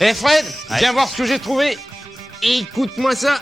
Eh Fred, viens voir ce que j'ai trouvé. Écoute-moi ça.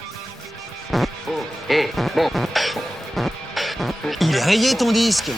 Il est rayé ton disque.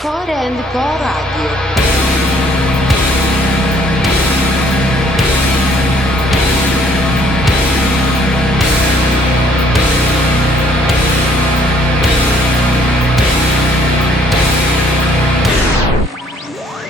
Core and Core Radio.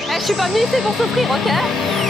Eh, je suis pas venue ici pour souffrir, ok?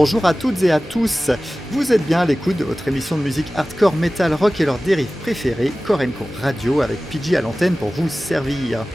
Bonjour à toutes et à tous, vous êtes bien à l'écoute de votre émission de musique hardcore, metal, rock et leurs dérives préférées, Korenko Radio, avec PG à l'antenne pour vous servir.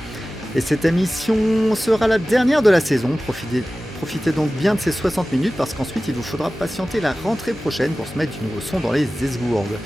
Et cette émission sera la dernière de la saison, profitez, profitez donc bien de ces 60 minutes parce qu'ensuite il vous faudra patienter la rentrée prochaine pour se mettre du nouveau son dans les esgourdes.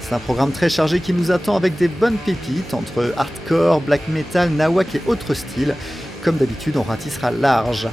C'est un programme très chargé qui nous attend avec des bonnes pépites entre hardcore, black metal, nawak et autres styles. Comme d'habitude, on ratissera large.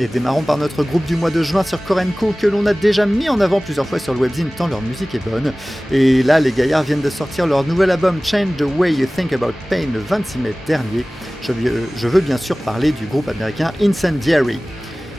Et démarrons par notre groupe du mois de juin sur Korenko que l'on a déjà mis en avant plusieurs fois sur le webzine tant leur musique est bonne. Et là, les gaillards viennent de sortir leur nouvel album Change the Way You Think About Pain le 26 mai dernier. Je, veux bien sûr parler du groupe américain Incendiary.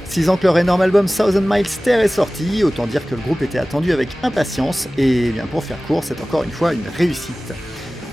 Six ans que leur énorme album Thousand Miles Stair est sorti, autant dire que le groupe était attendu avec impatience, et bien pour faire court, c'est encore une fois une réussite.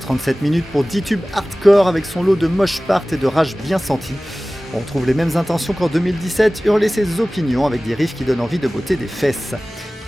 37 minutes pour 10 tubes hardcore avec son lot de moche part et de rage bien sentis. On trouve les mêmes intentions qu'en 2017, hurler ses opinions avec des riffs qui donnent envie de botter des fesses.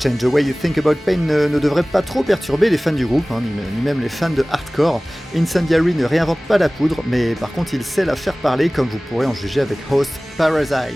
Change the Way You Think About Pain ne, devrait pas trop perturber les fans du groupe, hein, ni, même les fans de hardcore. Incendiary ne réinvente pas la poudre, mais par contre il sait la faire parler comme vous pourrez en juger avec Host Parasite.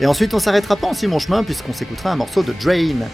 Et ensuite on s'arrêtera pas en si mon chemin puisqu'on s'écoutera un morceau de Drain.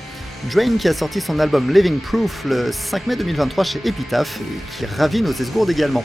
Drain qui a sorti son album Living Proof le 5 mai 2023 chez Epitaph et qui ravit nos esgourdes également.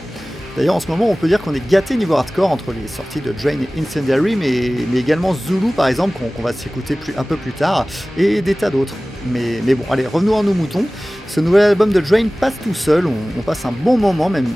D'ailleurs, en ce moment, on peut dire qu'on est gâté niveau hardcore entre les sorties de Drain et Incendiary, mais, également Zulu par exemple, qu'on va s'écouter un peu plus tard, et des tas d'autres. Mais, bon, allez, revenons à nos moutons. Ce nouvel album de Drain passe tout seul, on, passe un bon moment, même,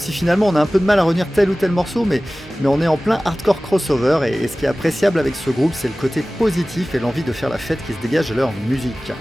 si finalement on a un peu de mal à retenir tel ou tel morceau, mais, mais on est en plein hardcore crossover, et, et ce qui est appréciable avec ce groupe, c'est le côté positif et l'envie de faire la fête qui se dégage de leur musique.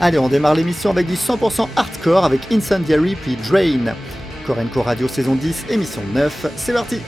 Allez, on démarre l'émission avec du 100% hardcore avec Incendiary puis Drain. Korenko Radio saison 10, émission 9, c'est parti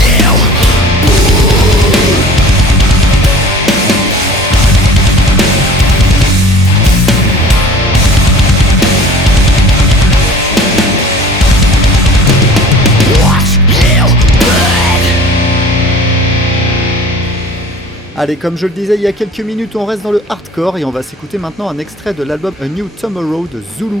Allez, comme je le disais il y a quelques minutes, on reste dans le hardcore et on va s'écouter maintenant un extrait de l'album A New Tomorrow de Zulu.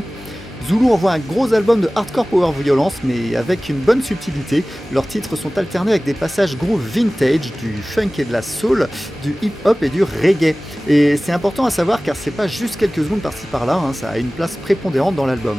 Zulu envoie un gros album de hardcore power violence, mais avec une bonne subtilité. Leurs titres sont alternés avec des passages groove vintage, du funk et de la soul, du hip hop et du reggae. Et c'est important à savoir car c'est pas juste quelques secondes par-ci par-là, hein, ça a une place prépondérante dans l'album.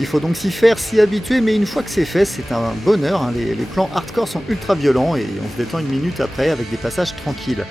Il faut donc s'y faire, s'y habituer, mais une fois que c'est fait, c'est un bonheur. hein. Les, les plans hardcore sont ultra violents et on se détend une minute après avec des passages tranquilles.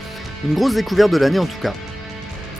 Une grosse découverte de l'année en tout cas.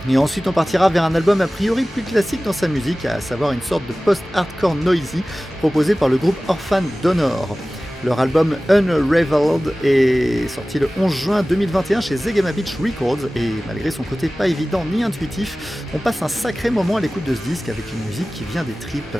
Et ensuite on partira vers un album a priori plus classique dans sa musique, à savoir une sorte de post-hardcore noisy proposé par le groupe Orphan Donor. Leur album Unraveled est sorti le 11 juin 2021 chez Zegama Beach Records et malgré son côté pas évident ni intuitif, on passe un sacré moment à l'écoute de ce disque avec une musique qui vient des tripes.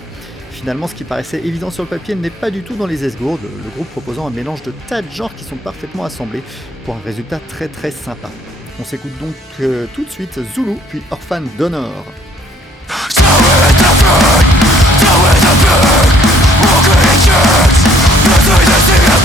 Finalement, ce qui paraissait évident sur le papier n'est pas du tout dans les esgourdes, le groupe proposant un mélange de tas de genres qui sont parfaitement assemblés pour un résultat très très sympa. On s'écoute donc euh, tout de suite Zulu puis Orphan Donor.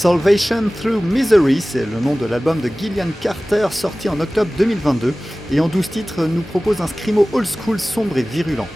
Salvation Through Misery, c'est le nom de l'album de Gillian Carter sorti en octobre 2022 et en 12 titres nous propose un scrimo old school sombre et virulent.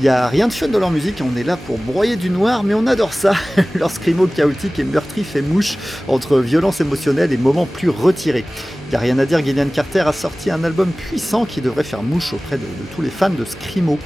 Il n'y a rien de fun dans leur musique, on est là pour broyer du noir, mais on adore ça. leur scrimo chaotique et meurtri fait mouche entre violence émotionnelle et moments plus retirés. Il n'y a rien à dire, Gillian Carter a sorti un album puissant qui devrait faire mouche auprès de, de tous les fans de scrimo.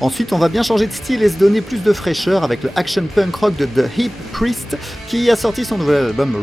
Ensuite, on va bien changer de style et se donner plus de fraîcheur avec le action punk rock de The Hip Priest qui a sorti son nouvel album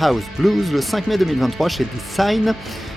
House Blues le 5 mai 2023 chez Design.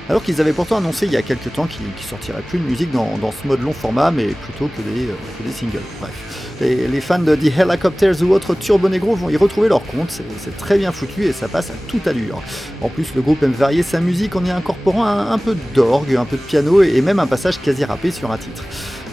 Alors qu'ils avaient pourtant annoncé il y a quelques temps qu'ils sortiraient plus de musique dans, dans, ce mode long format, mais plutôt que des, euh, que des singles. Bref. Les, fans de The Helicopters ou autres Turbo Negro vont y retrouver leur compte, c'est très bien foutu et ça passe à toute allure. En plus, le groupe aime varier sa musique en y incorporant un, peu d'orgue, un peu de piano et même un passage quasi rappé sur un titre.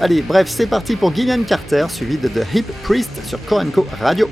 Allez, bref, c'est parti pour Gillian Carter, suivi de The Hip Priest sur Korenko Radio.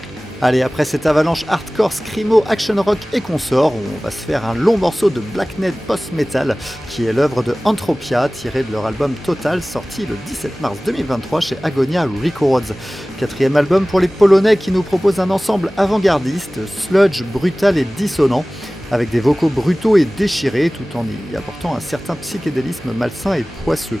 Allez, après cette avalanche hardcore, scrimo, action rock et consort, on va se faire un long morceau de blacknet post-metal qui est l'œuvre de Anthropia tiré de leur album Total sorti le 17 mars 2023 chez Agonia Records. Quatrième album pour les Polonais qui nous propose un ensemble avant-gardiste, sludge, brutal et dissonant avec des vocaux brutaux et déchirés tout en y apportant un certain psychédélisme malsain et poisseux.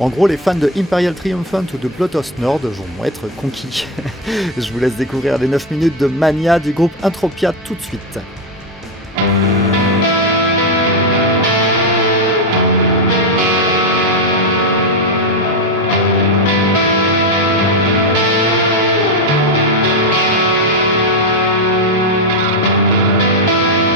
En gros, les fans de Imperial Triumphant ou de Blotos Nord vont être conquis. Je vous laisse découvrir les 9 minutes de Mania du groupe Intropia tout de suite.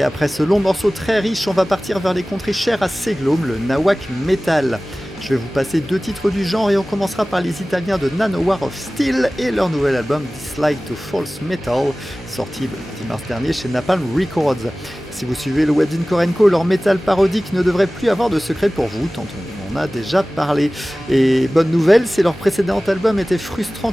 Ok, après ce long morceau très riche, on va partir vers les contrées chères à Seglome, le Nawak Metal. Je vais vous passer deux titres du genre et on commencera par les Italiens de Nanowar of Steel et leur nouvel album Dislike to False Metal, sorti le 10 mars dernier chez Napalm Records. Si vous suivez le webzine Korenko, leur métal parodique ne devrait plus avoir de secret pour vous, tant on en a déjà parlé. Et bonne nouvelle, c'est leur précédent album était frustrant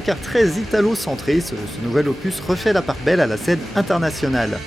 car très italo-centré, ce, ce nouvel opus refait la part belle à la scène internationale.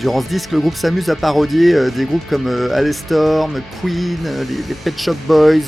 Durant ce disque, le groupe s'amuse à parodier euh, des groupes comme euh, Alestorm, Queen, euh, les, Pet Shop Boys,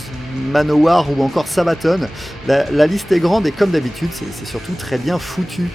Manowar ou encore Sabaton. La, liste est grande et comme d'habitude, c'est surtout très bien foutu.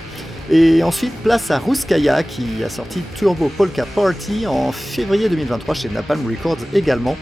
Et ensuite, place à Ruskaya qui a sorti Turbo Polka Party en février 2023 chez Napalm Records également.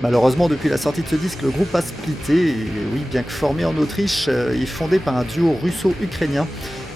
Malheureusement, depuis la sortie de ce disque, le groupe a splitté. Et oui, bien que formé en Autriche, euh, est fondé par un duo russo-ukrainien.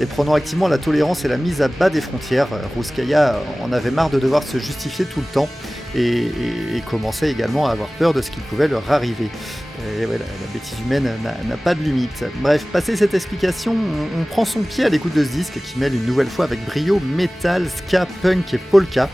Et prenant activement la tolérance et la mise à bas des frontières, Ruskaya en avait marre de devoir se justifier tout le temps et, commençait également à avoir peur de ce qui pouvait leur arriver. La, bêtise humaine n'a pas de limite. Bref, passé cette explication, on, prend son pied à l'écoute de ce disque qui mêle une nouvelle fois avec brio metal, ska, punk et polka.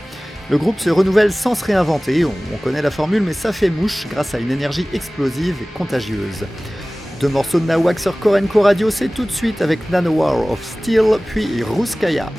Le groupe se renouvelle sans se réinventer, on connaît la formule mais ça fait mouche grâce à une énergie explosive et contagieuse. Deux morceaux de Nawak sur Korenko Radio, c'est tout de suite avec Nanowar of Steel, puis Ruskaya.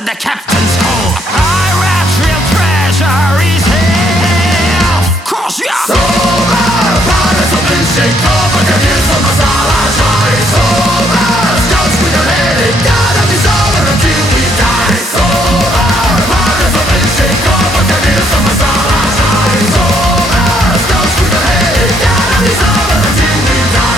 and the captain.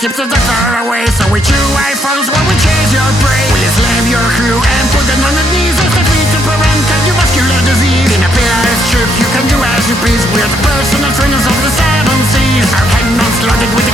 Keeps the doctor away. So we chew iPhones while we chase your prey. We enslave your crew and put them on the knees. As the feet to prevent cardiovascular disease. In a PRS strip you can do as you please. We're the personal trainers of the seven seas. Our cannons loaded with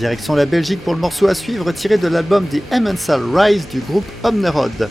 Direction la Belgique pour le morceau à suivre tiré de l'album The Emmensal Rise du groupe Omnerod.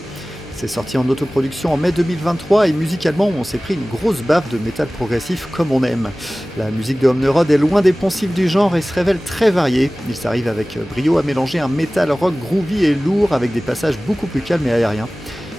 C'est sorti en autoproduction en mai 2023 et musicalement on s'est pris une grosse baffe de métal progressif comme on aime. La musique de Omnerod est loin des poncifs du genre et se révèle très variée. Il s'arrive avec brio à mélanger un métal rock groovy et lourd avec des passages beaucoup plus calmes et aériens.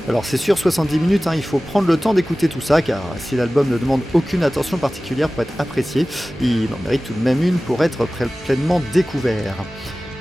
Alors c'est sûr 70 minutes, hein, il faut prendre le temps d'écouter tout ça car si l'album ne demande aucune attention particulière pour être apprécié, il en mérite tout de même une pour être pleinement découvert.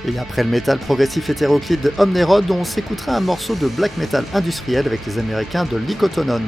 Et après le métal progressif hétéroclite de Omnerod, on s'écoutera un morceau de black metal industriel avec les américains de Lycotonon.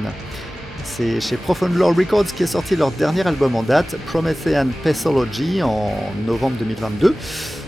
C'est chez Profound Lore Records qui est sorti leur dernier album en date, Promethean Pathology, en novembre 2022,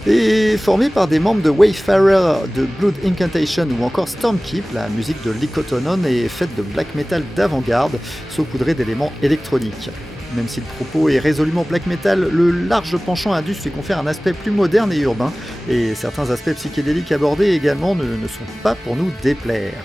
et formé par des membres de Wayfarer, de Blood Incantation ou encore Stormkeep, la musique de Lycotonon est faite de black metal d'avant-garde, saupoudré d'éléments électroniques. Même si le propos est résolument black metal, le large penchant indus lui confère un aspect plus moderne et urbain, et certains aspects psychédéliques abordés également ne, ne sont pas pour nous déplaire.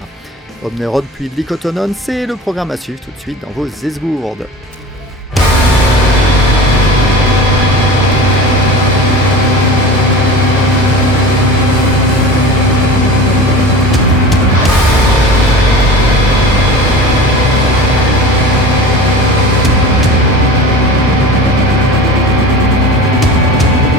Omnerod puis Lycotonon, c'est le programme à suivre tout de suite dans vos esgourdes.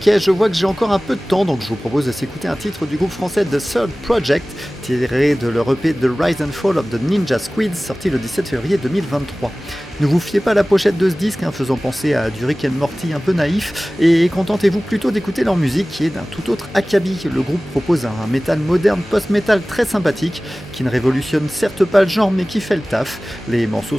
Ok, je vois que j'ai encore un peu de temps, donc je vous propose de s'écouter un titre du groupe français The Third Project, tiré de leur EP The Rise and Fall of the Ninja Squids, sorti le 17 février 2023. Ne vous fiez pas à la pochette de ce disque, hein, faisant penser à du Rick Morty un peu naïf, et contentez-vous plutôt d'écouter leur musique qui est d'un tout autre acabit. Le groupe propose un métal moderne post-metal très sympathique, qui ne révolutionne certes pas le genre mais qui fait le taf. Les morceaux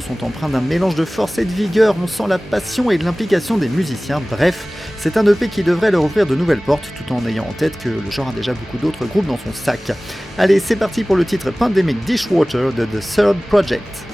sont empreints d'un mélange de force et de vigueur, on sent la passion et l'implication des musiciens, bref, c'est un EP qui devrait leur ouvrir de nouvelles portes tout en ayant en tête que le genre a déjà beaucoup d'autres groupes dans son sac. Allez, c'est parti pour le titre Pandemic Dishwater de The Third Project.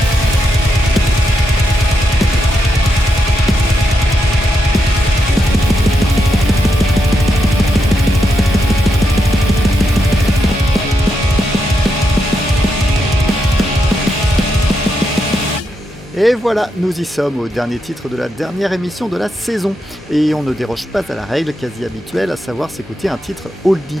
Voilà, nous y sommes au dernier titre de la dernière émission de la saison. Et on ne déroge pas à la règle quasi habituelle, à savoir s'écouter un titre oldie.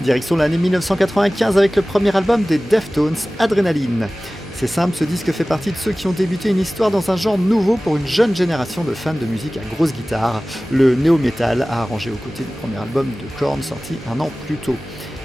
Direction l'année 1995 avec le premier album des Deftones, Adrenaline. C'est simple, ce disque fait partie de ceux qui ont débuté une histoire dans un genre nouveau pour une jeune génération de fans de musique à grosse guitare, le néo-metal, arrangé aux côtés du premier album de Korn sorti un an plus tôt.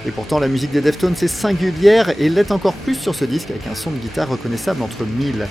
Et pourtant, la musique des Deftones est singulière et l'est encore plus sur ce disque avec un son de guitare reconnaissable entre mille.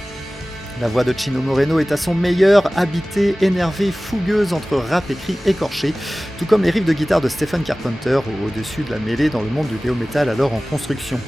La voix de Chino Moreno est à son meilleur, habitée, énervée, fougueuse entre rap et cris écorchés, tout comme les riffs de guitare de Stephen Carpenter au-dessus de la mêlée dans le monde du néo-metal alors en construction.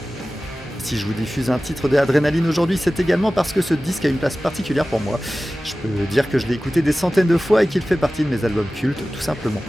Si je vous diffuse un titre de aujourd'hui, c'est également parce que ce disque a une place particulière pour moi. Je peux dire que je l'ai écouté des centaines de fois et qu'il fait partie de mes albums cultes, tout simplement.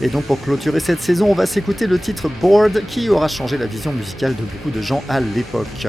Et donc pour clôturer cette saison, on va s'écouter le titre Bored qui aura changé la vision musicale de beaucoup de gens à l'époque.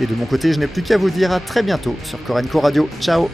Et de mon côté, je n'ai plus qu'à vous dire à très bientôt sur Corenco Radio. Ciao